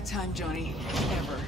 that time, Johnny. Ever.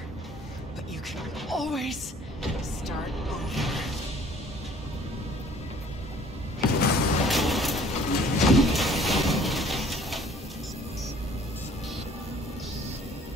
But you can always start over.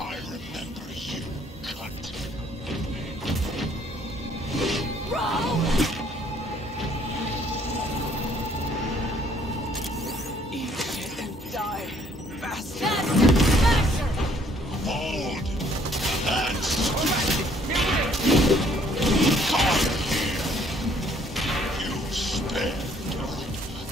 I remember you, cunt. Eat shit and die. Bastard. Faster! Faster!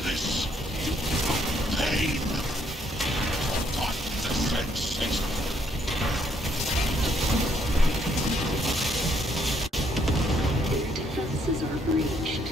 Is this pain? Forgotten the sensation. Their defenses are breached.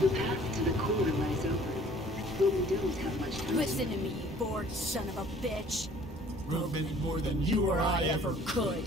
The path to the core lies open, but we don't have much time. Listen to me, you bored son of a bitch. Roman more than You or I ever could.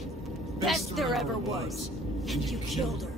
Best there ever was. And you killed her.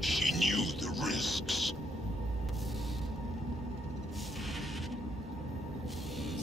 She knew the risks.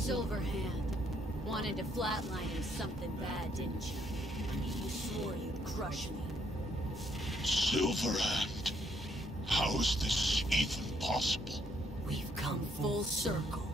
Silverhand. Wanted to flatline him something bad, didn't you? You swore you'd crush me. Silverhand. How's this even possible? We've come full circle.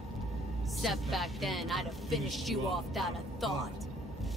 Except back then, I'd have finished you off without a thought.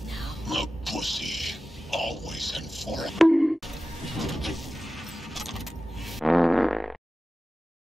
Now, A pussy. Always and forever.